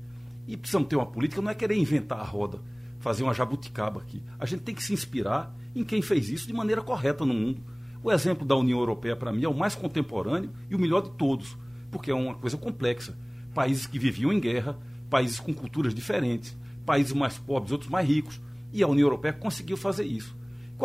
E precisamos ter uma política, não é querer inventar a roda, fazer uma jabuticaba aqui. A gente tem que se inspirar em quem fez isso de maneira correta no mundo. O exemplo da União Europeia, para mim, é o mais contemporâneo e o melhor de todos, porque é uma coisa complexa. Países que viviam em guerra, países com culturas diferentes, países mais pobres, outros mais ricos. E a União Europeia conseguiu fazer isso.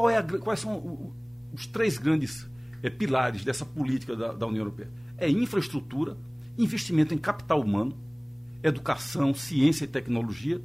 É a, quais são os três grandes é, pilares dessa política da, da União Europeia? É infraestrutura, investimento em capital humano, educação, ciência e tecnologia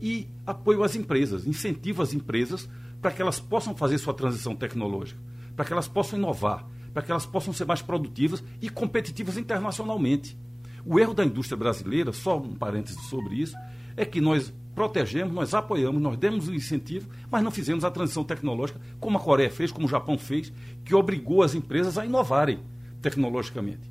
e apoio às empresas, incentivo às empresas para que elas possam fazer sua transição tecnológica, para que elas possam inovar, para que elas possam ser mais produtivas e competitivas internacionalmente. O erro da indústria brasileira, só um parêntese sobre isso, é que nós protegemos, nós apoiamos, nós demos o incentivo, mas não fizemos a transição tecnológica como a Coreia fez, como o Japão fez, que obrigou as empresas a inovarem tecnologicamente.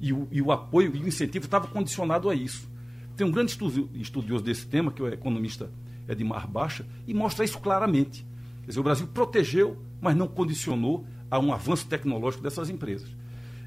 E o, e o apoio e o incentivo estava condicionado a isso. Tem um grande estudioso desse tema, que é o economista Edmar Baixa, e mostra isso claramente. Quer dizer, o Brasil protegeu, mas não condicionou a um avanço tecnológico dessas empresas.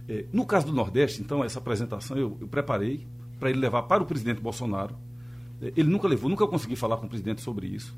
É, no caso do Nordeste, então, essa apresentação eu, eu preparei para ele levar para o presidente Bolsonaro ele nunca levou, nunca consegui falar com o presidente sobre isso.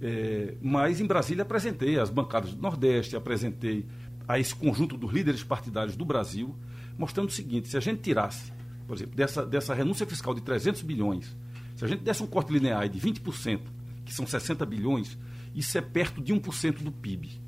É, mas em Brasília apresentei as bancadas do Nordeste, apresentei a esse conjunto dos líderes partidários do Brasil, mostrando o seguinte: se a gente tirasse, por exemplo, dessa, dessa renúncia fiscal de 300 bilhões, se a gente desse um corte linear de 20%, que são 60 bilhões, isso é perto de 1% do PIB,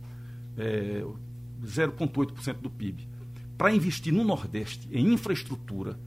é, 0,8% do PIB. Para investir no Nordeste em infraestrutura,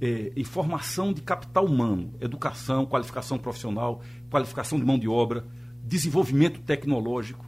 é, informação de capital humano, educação, qualificação profissional, qualificação de mão de obra, desenvolvimento tecnológico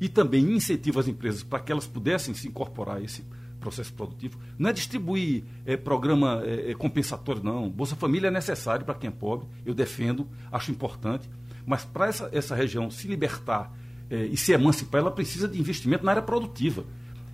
e também incentivo às empresas para que elas pudessem se incorporar a esse processo produtivo. Não é distribuir é, programa é, é compensatório, não. Bolsa Família é necessário para quem é pobre, eu defendo, acho importante, mas para essa, essa região se libertar é, e se emancipar, ela precisa de investimento na área produtiva.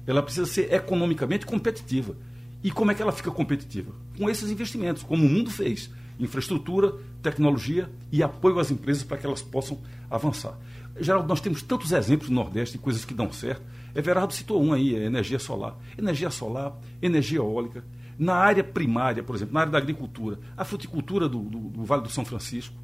Ela precisa ser economicamente competitiva. E como é que ela fica competitiva? Com esses investimentos, como o mundo fez. Infraestrutura, tecnologia e apoio às empresas para que elas possam avançar. Geraldo, nós temos tantos exemplos no Nordeste de coisas que dão certo. Everardo citou um aí, é energia solar. Energia solar, energia eólica. Na área primária, por exemplo, na área da agricultura, a fruticultura do, do, do Vale do São Francisco,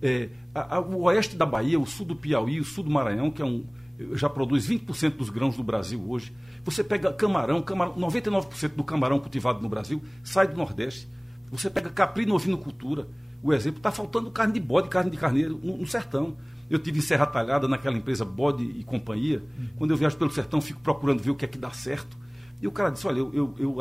é, a, a, o oeste da Bahia, o sul do Piauí, o sul do Maranhão, que é um, já produz 20% dos grãos do Brasil hoje. Você pega camarão, camarão 99% do camarão cultivado no Brasil sai do Nordeste. Você pega capri no ovinocultura. O exemplo está faltando carne de bode, carne de carneiro no, no, sertão. Eu tive em Serra Talhada, naquela empresa Bode e Companhia. Quando eu viajo pelo sertão, fico procurando ver o que é que dá certo. E o cara disse: Olha, eu, eu, eu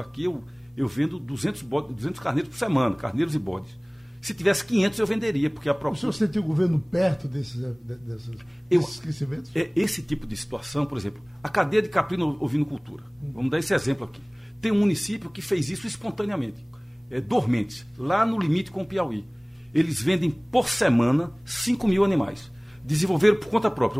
aqui eu, eu vendo 200, bode, 200 carneiros por semana, carneiros e bodes. Se tivesse 500, eu venderia, porque a proposta... O senhor sentiu o governo perto desses, desses, desses crescimentos? É, esse tipo de situação, por exemplo, a cadeia de caprino ovinocultura. Hum. Vamos dar esse exemplo aqui. Tem um município que fez isso espontaneamente. É, Dormentes, lá no limite com o Piauí. Eles vendem por semana 5 mil animais. Desenvolveram por conta própria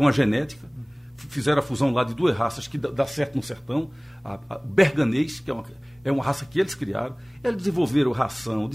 uma genética, fizeram a fusão lá de duas raças que dá, certo no sertão, a, a berganês, que é uma, é uma raça que eles criaram, eles desenvolveram ração,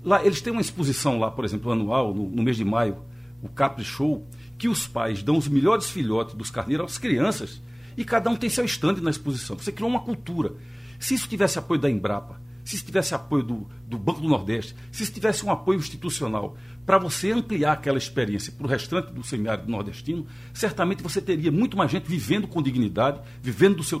Lá, eles têm uma exposição lá, por exemplo, anual, no, no mês de maio, o Capri Show, que os pais dão os melhores filhotes dos carneiros às crianças e cada um tem seu estande na exposição. Você criou uma cultura. Se isso tivesse apoio da Embrapa, se isso tivesse apoio do, do Banco do Nordeste, se isso tivesse um apoio institucional para você ampliar aquela experiência para o restante do semiárido nordestino, certamente você teria muito mais gente vivendo com dignidade, vivendo do seu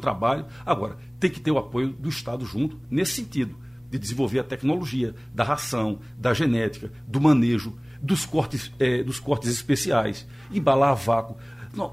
trabalho. Agora, tem que ter o apoio do Estado junto nesse sentido de desenvolver a tecnologia da ração, da genética, do manejo, dos cortes, é, dos cortes especiais, embalar a vácuo.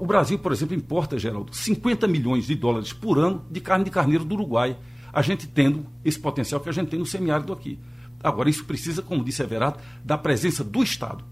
O Brasil, por exemplo, importa, Geraldo, 50 milhões de dólares por ano de carne de carneiro do Uruguai. A gente tendo esse potencial que a gente tem no semiárido aqui. Agora, isso precisa, como disse Everardo, da presença do Estado.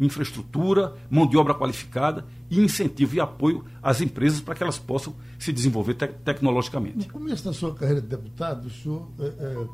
Infraestrutura, mão de obra qualificada e incentivo e apoio às empresas para que elas possam se desenvolver te tecnologicamente. No começo da sua carreira de deputado, o senhor é, é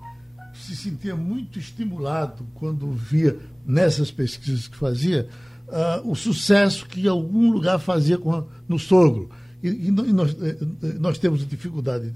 se sentia muito estimulado quando via nessas pesquisas que fazia uh, o sucesso que algum lugar fazia com, no sogro. E, e, nós, eh, nós, temos dificuldade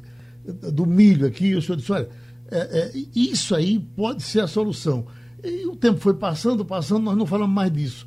do milho aqui, o senhor disse, olha, é, é, isso aí pode ser a solução. E o tempo foi passando, passando, nós não falamos mais disso.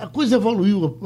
A coisa evoluiu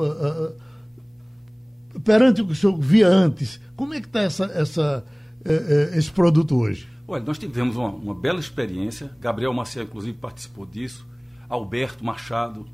perante o que o senhor via antes. Como é que está essa, essa é, esse produto hoje? Olha, nós tivemos uma, uma bela experiência. Gabriel Maciel, inclusive, participou disso. Alberto Machado,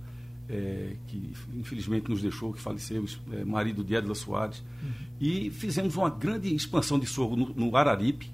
é, que infelizmente nos deixou, que faleceu, é, marido de Edla Soares. Uhum. E fizemos uma grande expansão de sorgo no, no Araripe,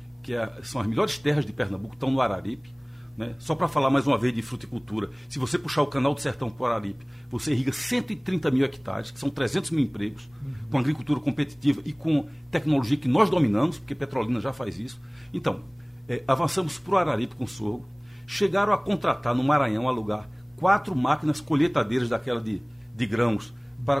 que é, são as melhores terras de Pernambuco, estão no Araripe. Né? Só para falar mais uma vez de fruticultura, se você puxar o canal do Sertão para o Araripe, você irriga 130 mil hectares, que são 300 mil empregos, uhum. com agricultura competitiva e com tecnologia que nós dominamos, porque Petrolina já faz isso. Então, é, avançamos para o Araripe com sorgo, chegaram a contratar no Maranhão, alugar quatro máquinas colheitadeiras daquela de, de grãos para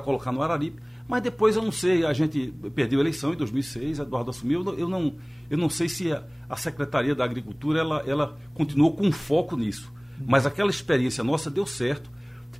colocar no Araripe. Mas depois eu não sei, a gente perdeu a eleição em 2006, Eduardo assumiu, eu não, eu não sei se a, a Secretaria da Agricultura ela, ela continuou com foco nisso. Mas aquela experiência nossa deu certo.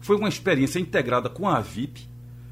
Foi uma experiência integrada com a AVIP,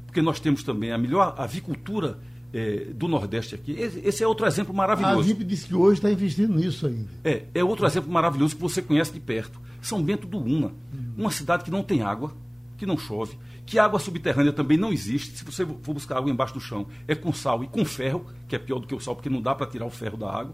porque nós temos também a melhor avicultura é, do Nordeste aqui. Esse é outro exemplo maravilhoso. A AVIP disse que hoje está investindo nisso ainda. É, é outro exemplo maravilhoso que você conhece de perto. São Bento do Una, uma cidade que não tem água, que não chove, que água subterrânea também não existe. Se você for buscar água embaixo do chão, é com sal e com ferro, que é pior do que o sal, porque não dá para tirar o ferro da água.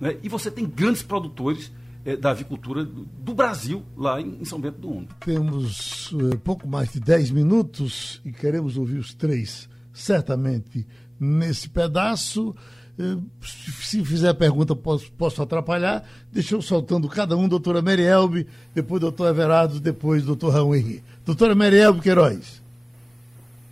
Né? E você tem grandes produtores é, da avicultura do, do, Brasil, lá em, em, São Bento do Una. Temos uh, pouco mais de 10 minutos e queremos ouvir os três, certamente, nesse pedaço. Eh, se fizer pergunta, posso, posso atrapalhar. Deixa eu soltando cada um, doutora Merielbe, depois doutor Everardo, depois doutor Raul Henrique. Doutora Merielbe Queiroz.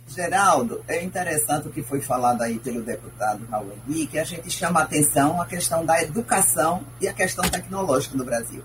Geraldo, é interessante o que foi falado aí pelo deputado Raul Henrique, a gente chama a atenção a questão da educação e a questão tecnológica no Brasil.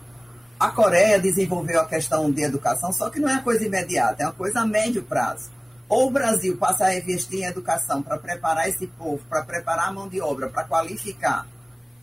A Coreia desenvolveu a questão de educação, só que não é uma coisa imediata, é uma coisa a médio prazo ou o Brasil passa a investir em educação para preparar esse povo, para preparar a mão de obra, para qualificar,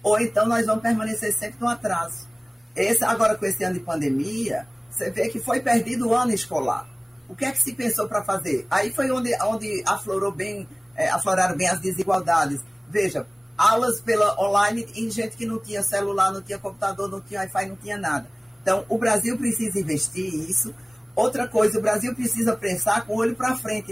ou então nós vamos permanecer sempre no atraso. Esse, agora, com esse ano de pandemia, você vê que foi perdido o ano escolar. O que é que se pensou para fazer? Aí foi onde, onde aflorou bem, é, afloraram bem as desigualdades. Veja, aulas pela online em gente que não tinha celular, não tinha computador, não tinha Wi-Fi, não tinha nada. Então, o Brasil precisa investir isso Outra coisa, o Brasil precisa pensar com o olho para frente,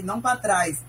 não para trás.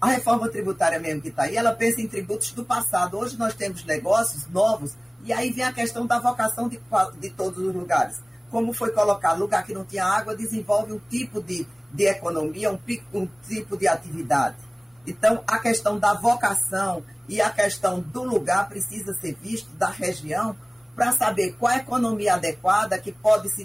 A reforma tributária mesmo que está aí, ela pensa em tributos do passado. Hoje nós temos negócios novos, e aí vem a questão da vocação de, de todos os lugares. Como foi colocado, lugar que não tinha água desenvolve um tipo de, de economia, um, um tipo de atividade. Então, a questão da vocação e a questão do lugar precisa ser visto da região para saber qual a economia adequada que pode se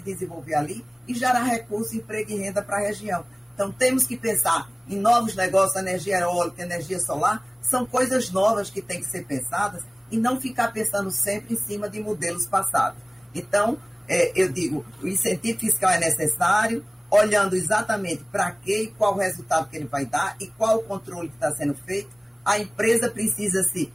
desenvolver ali e gerar recursos, emprego e renda para a região. Então, temos que pensar em novos negócios, energia eólica, energia solar, são coisas novas que têm que ser pensadas e não ficar pensando sempre em cima de modelos passados. Então, é, eu digo, o incentivo fiscal é necessário, olhando exatamente para quê e qual o resultado que ele vai dar e qual o controle que está sendo feito. A empresa precisa se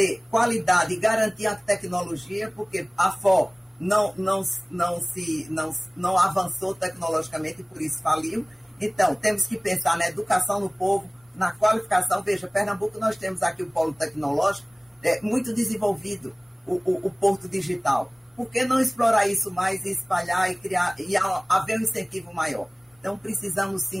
ter qualidade e garantir a tecnologia, porque a FO não, não, não, se, não, não avançou tecnologicamente e por isso faliu. Então, temos que pensar na educação no povo, na qualificação. Veja, Pernambuco, nós temos aqui o polo tecnológico é, muito desenvolvido, o, o, o porto digital. Por que não explorar isso mais e espalhar e criar e haver um incentivo maior? Então, precisamos sim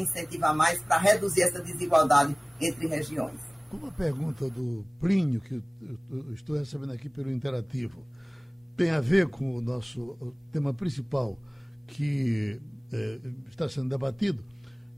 incentivar mais para reduzir essa desigualdade entre regiões. Uma pergunta do Plínio, que estou recebendo aqui pelo Interativo tem a ver com o nosso tema principal que é, está sendo debatido.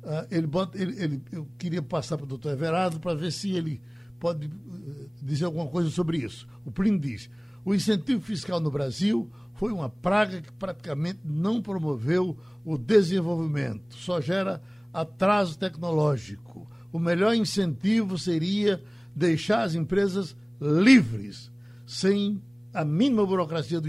Ah, ele bota, ele, ele, eu queria passar para o doutor Everardo para ver se ele pode uh, dizer alguma coisa sobre isso. O Plínio diz: o incentivo fiscal no Brasil foi uma praga que praticamente não promoveu o desenvolvimento, só gera atraso tecnológico. O melhor incentivo seria deixar as empresas livres, sem a mínima burocracia do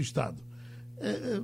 Estado. É, é,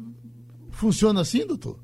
funciona assim, doutor?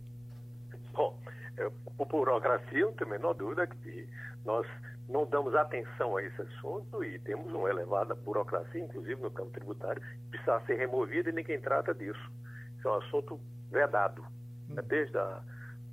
Bom, é, por burocracia, não tem a menor dúvida que nós não damos atenção a esse assunto e temos uma elevada burocracia, inclusive no campo tributário, que precisa ser removida e ninguém trata disso. Isso é um assunto vedado, né? desde a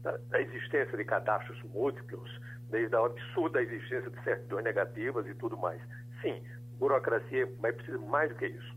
da, da, existência de cadastros múltiplos, desde a absurda existência de certidões negativas e tudo mais. Sim, burocracia, mas precisa mais do que isso.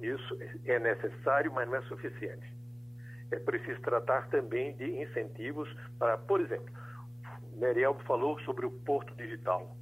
Isso é necessário, mas não é suficiente. É preciso tratar também de incentivos para, por exemplo, Meriel falou sobre o porto digital.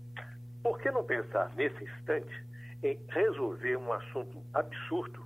Por que não pensar nesse instante em resolver um assunto absurdo,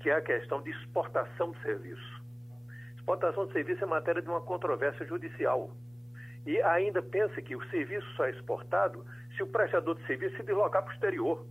que é a questão de exportação de serviço. Exportação de serviço é matéria de uma controvérsia judicial. E ainda pensa que o serviço só é exportado se o prestador de serviço se deslocar para o exterior,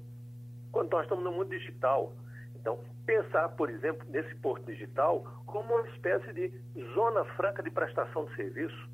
quando nós estamos no mundo digital. Então, pensar, por exemplo, nesse porto digital como uma espécie de zona franca de prestação de serviço.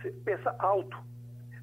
Você pensa alto.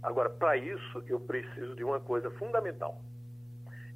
Agora, para isso, eu preciso de uma coisa fundamental.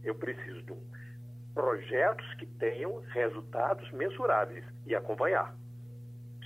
Eu preciso de um, projetos que tenham resultados mensuráveis e acompanhar.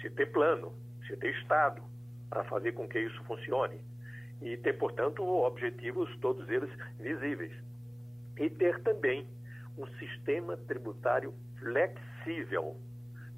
Se ter plano, se ter Estado, para fazer com que isso funcione. E ter, portanto, objetivos, todos eles visíveis. E ter também um sistema tributário flexível.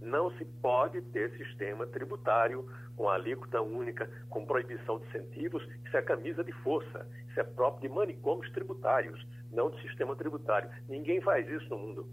Não se pode ter sistema tributário com alíquota única, com proibição de incentivos. Isso é camisa de força. Isso é próprio de manicômios tributários, não de sistema tributário. Ninguém faz isso no mundo,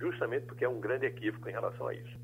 justamente porque é um grande equívoco em relação a isso.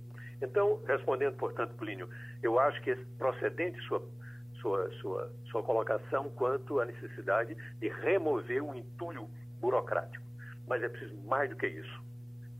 Então, respondendo, portanto, Plínio, eu acho que é procedente sua, sua, sua, sua colocação quanto à necessidade de remover o entulho burocrático. Mas é preciso mais do que isso.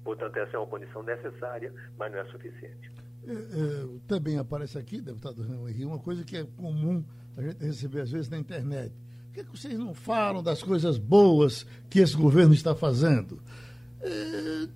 Portanto, essa é uma condição necessária, mas não é suficiente. É, é, também aparece aqui, deputado Renan Henrique, uma coisa que é comum a gente receber às vezes na internet. Por que, é que vocês não falam das coisas boas que esse governo está fazendo? É,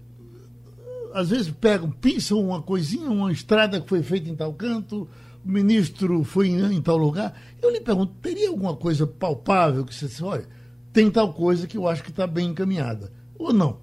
às vezes pegam, pisam uma coisinha, uma estrada que foi feita em tal canto, o ministro foi em, em tal lugar. Eu lhe pergunto, teria alguma coisa palpável que você disse, olha, tem tal coisa que eu acho que está bem encaminhada, ou não?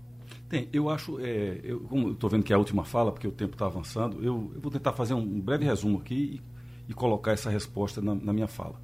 Tem, eu acho, é, eu, como estou vendo que é a última fala, porque o tempo está avançando, eu, eu, vou tentar fazer um breve resumo aqui e, e colocar essa resposta na, na, minha fala.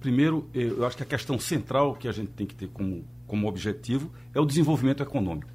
Primeiro, eu acho que a questão central que a gente tem que ter como, como objetivo é o desenvolvimento econômico.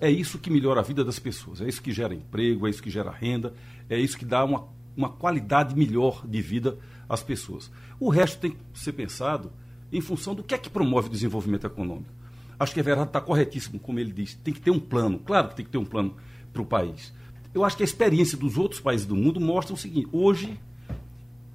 É isso que melhora a vida das pessoas, é isso que gera emprego, é isso que gera renda, é isso que dá uma, uma qualidade melhor de vida às pessoas. O resto tem que ser pensado em função do que é que promove o desenvolvimento econômico. Acho que a verdade está corretíssimo, como ele diz. Tem que ter um plano. Claro que tem que ter um plano para o país. Eu acho que a experiência dos outros países do mundo mostra o seguinte: hoje,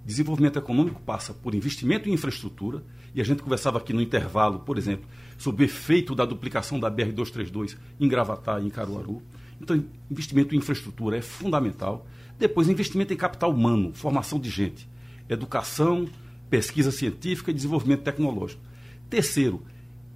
desenvolvimento econômico passa por investimento em infraestrutura, e a gente conversava aqui no intervalo, por exemplo, sobre o efeito da duplicação da BR-232 em Gravatá e em Caruaru. Então, investimento em infraestrutura é fundamental. Depois, investimento em capital humano, formação de gente, educação, pesquisa científica e desenvolvimento tecnológico. Terceiro,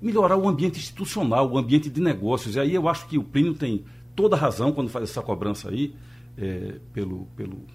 melhorar o ambiente institucional, o ambiente de negócios. E aí eu acho que o Plínio tem toda a razão quando faz essa cobrança aí é, pelo, pelo,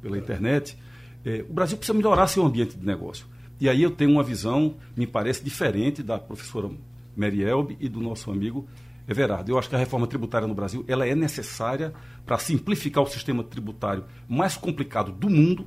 pela internet. É, o Brasil precisa melhorar seu ambiente de negócio. E aí eu tenho uma visão, me parece, diferente da professora Merielbe e do nosso amigo Everardo. Eu acho que a reforma tributária no Brasil ela é necessária para simplificar o sistema tributário mais complicado do mundo.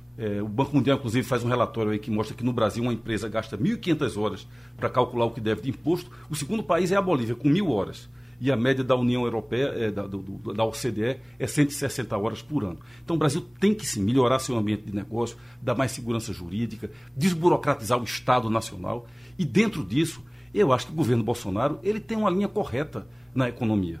É, o Banco Mundial, inclusive, faz um relatório aí que mostra que no Brasil uma empresa gasta 1.500 horas para calcular o que deve de imposto. O segundo país é a Bolívia, com mil horas e a média da União Europeia, é, da, do, da OCDE, é 160 horas por ano. Então o Brasil tem que sim melhorar seu ambiente de negócio, dar mais segurança jurídica, desburocratizar o Estado Nacional. E dentro disso, eu acho que o governo Bolsonaro ele tem uma linha correta na economia.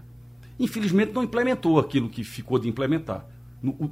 Infelizmente não implementou aquilo que ficou de implementar.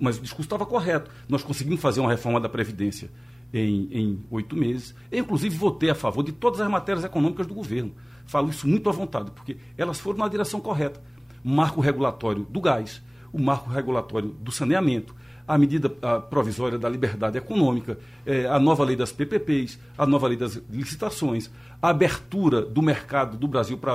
mas o discurso estava correto. Nós conseguimos fazer uma reforma da Previdência em oito meses. Eu, inclusive, votei a favor de todas as matérias econômicas do governo. Falo isso muito à vontade, porque elas foram na direção correta. Marco regulatório do gás, o marco regulatório do saneamento, a medida provisória da liberdade econômica, é, a nova lei das PPPs, a nova lei das licitações, a abertura do mercado do Brasil para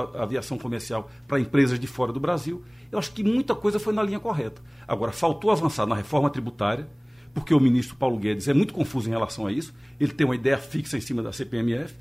a aviação comercial para empresas de fora do Brasil. Eu acho que muita coisa foi na linha correta. Agora, faltou avançar na reforma tributária, porque o ministro Paulo Guedes é muito confuso em relação a isso. Ele tem uma ideia fixa em cima da CPMF.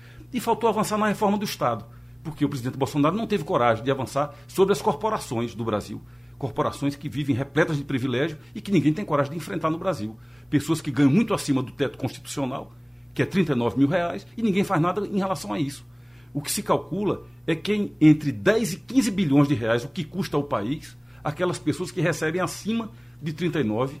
E faltou avançar na reforma do Estado porque o presidente Bolsonaro não teve coragem de avançar sobre as corporações do Brasil. Corporações que vivem repletas de privilégio e que ninguém tem coragem de enfrentar no Brasil. Pessoas que ganham muito acima do teto constitucional, que é 39 mil reais, e ninguém faz nada em relação a isso. O que se calcula é que entre 10 e 15 bilhões de reais, o que custa ao país, aquelas pessoas que recebem acima de 39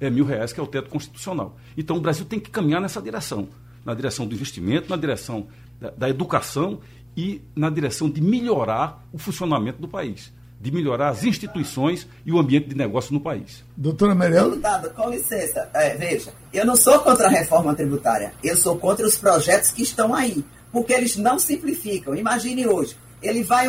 é, mil reais, que é o teto constitucional. Então o Brasil tem que caminhar nessa direção na direção do investimento, na direção da, da educação e na direção de melhorar o funcionamento do país, de melhorar as instituições e o ambiente de negócio no país. Doutora Merel? Deputado, com licença, é, veja, eu não sou contra a reforma tributária, eu sou contra os projetos que estão aí, porque eles não simplificam. Imagine hoje, ele vai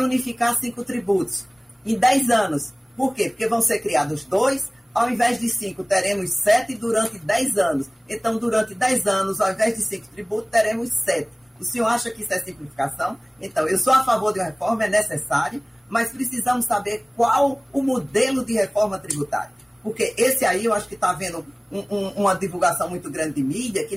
unificar cinco tributos em 10 anos. Por quê? Porque vão ser criados dois, ao invés de cinco, teremos sete durante 10 anos. Então, durante 10 anos, ao invés de cinco tributos, teremos sete. O senhor acha que isso é simplificação? Então, eu sou a favor de uma reforma, é necessário, mas precisamos saber qual o modelo de reforma tributária. Porque esse aí eu acho que está havendo um, um, uma divulgação muito grande de mídia que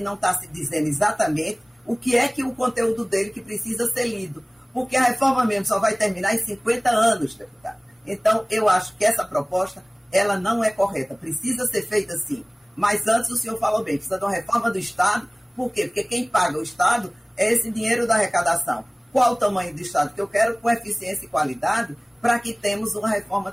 não está se dizendo exatamente o que é que o conteúdo dele que precisa ser lido. Porque a reforma mesmo só vai terminar em 50 anos, deputado. Então, eu acho que essa proposta, ela não é correta. Precisa ser feita sim. Mas antes o senhor falou bem, precisa de uma reforma do Estado. Por quê? Porque quem paga o Estado é esse dinheiro da arrecadação. Qual o tamanho do Estado que eu quero, com eficiência e qualidade, para que temos uma reforma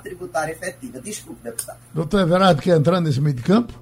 tributária efetiva. Desculpe, deputado. Doutor Everardo, quer entrar nesse meio de campo?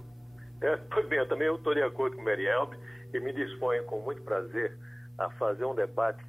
É, pois bem, eu também estou de acordo com o Merielbe e me disponho com muito prazer a fazer um debate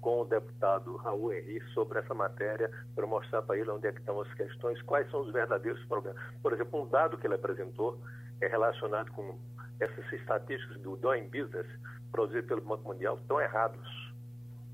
com o deputado Raul Henrique sobre essa matéria para mostrar para ele onde é que estão as questões, quais são os verdadeiros problemas. Por exemplo, um dado que ele apresentou é relacionado com essas estatísticas do Doing Business produzidas pelo Banco Mundial estão errados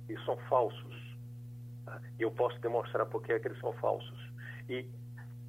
e são falsos. Tá? E eu posso demonstrar por é que eles são falsos. E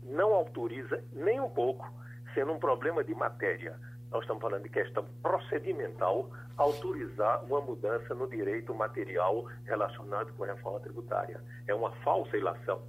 não autoriza nem um pouco, sendo um problema de matéria. Nós estamos falando de questão procedimental, autorizar uma mudança no direito material relacionado com a reforma tributária. É uma falsa ilação.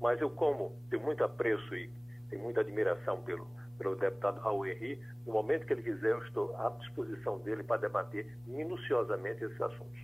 Mas eu, como tenho muito apreço e tenho muita admiração pelo, pelo deputado Raul Henri, no momento que ele quiser, eu estou à disposição dele para debater minuciosamente esses assuntos.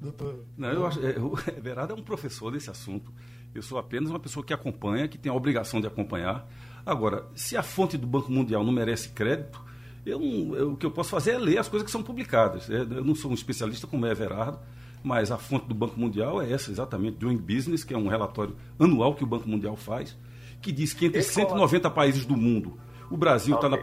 Doutor. Não, eu acho, é, o Everardo é um professor desse assunto. Eu sou apenas uma pessoa que acompanha, que tem a obrigação de acompanhar. Agora, se a fonte do Banco Mundial não merece crédito, eu, eu, o que eu posso fazer é ler as coisas que são publicadas. É, eu não sou um especialista como é Everardo, mas a fonte do Banco Mundial é essa, exatamente, Doing Business, que é um relatório anual que o Banco Mundial faz, que diz que entre 190 países do mundo, o Brasil está okay. na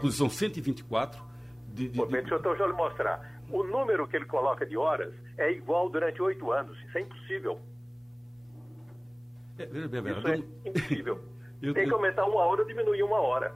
posição 124. De, de, de... Deixa eu, deixa eu lhe mostrar o número que ele coloca de horas é igual durante oito anos. Isso é impossível. É, veja bem, Isso é impossível. Tem que aumentar uma hora ou diminuir uma hora.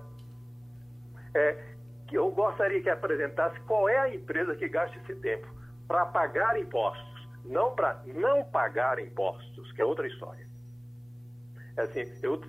É, que eu gostaria que apresentasse qual é a empresa que gasta esse tempo para pagar impostos, não para não pagar impostos, que é outra história. É assim, eu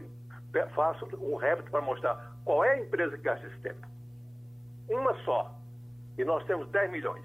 faço um repto para mostrar qual é a empresa que gasta esse tempo. Uma só. E nós temos 10 milhões.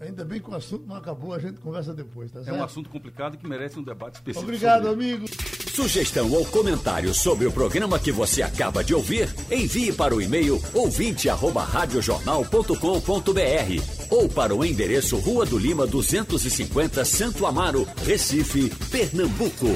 Ainda bem que o assunto não acabou, a gente conversa depois, tá certo? É um assunto complicado que merece um debate específico. Obrigado, amigo. Sugestão ou comentário sobre o programa que você acaba de ouvir, envie para o e-mail ouvinte@radiojornal.com.br ou para o endereço Rua do Lima 250, Santo Amaro, Recife, Pernambuco.